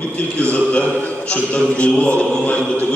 Ми тільки за те, щоб так було, але воно має бути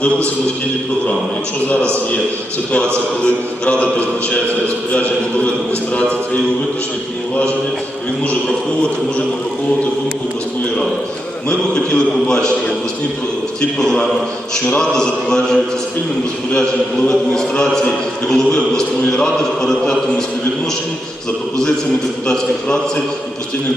виписано в тілі програми. Якщо зараз є ситуація, коли рада призначається розпорядження голови адміністрації, це його виключні повноваження, він може враховувати, може не враховувати думку обласної ради. Ми би хотіли побачити обласній в тій програмі, що рада затверджується спільним розпорядженням голови адміністрації і голови обласної ради в паритетному співвідношенні за пропозиціями депутатських фракцій і постійних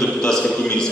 депутатських комісій.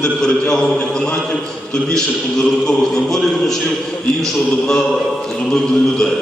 Буде перетягування канатів, хто більше подарункових наборів вручив і іншого добра зробив для людей.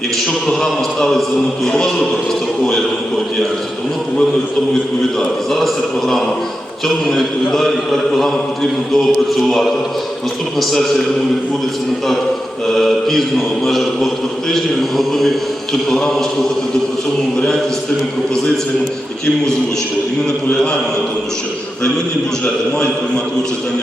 Якщо програма ставить за мету розвиток виставкової ремонтової діяльності, то воно повинно тому відповідати. Зараз ця програма цьому не відповідає, і проект програми потрібно доопрацювати. Наступна сесія, думаю, відбудеться не так е, пізно, межах двох-трьох тижнів. Ми готові цю програму слухати в допрацьованому варіанті з тими пропозиціями, які ми озвучили. І ми наполягаємо на тому, що районні бюджети мають приймати участь в даній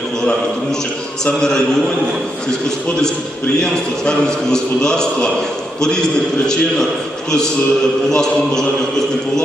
програмі, тому що саме районні сільськогосподарські підприємства, фермерські господарства по різних причинах, хтось е, по власному бажанню,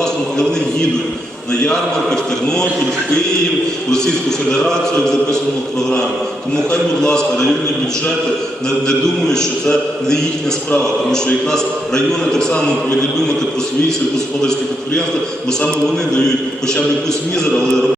власному, але вони їдуть на ярмарки в Тернопіль, в Київ, в Російську Федерацію, як записано в програмі. Тому хай, будь ласка, районні бюджети не, не думають, що це не їхня справа, тому що якраз райони так само повинні думати про свої сільськогосподарські підприємства, бо саме вони дають хоча б якусь мізер, але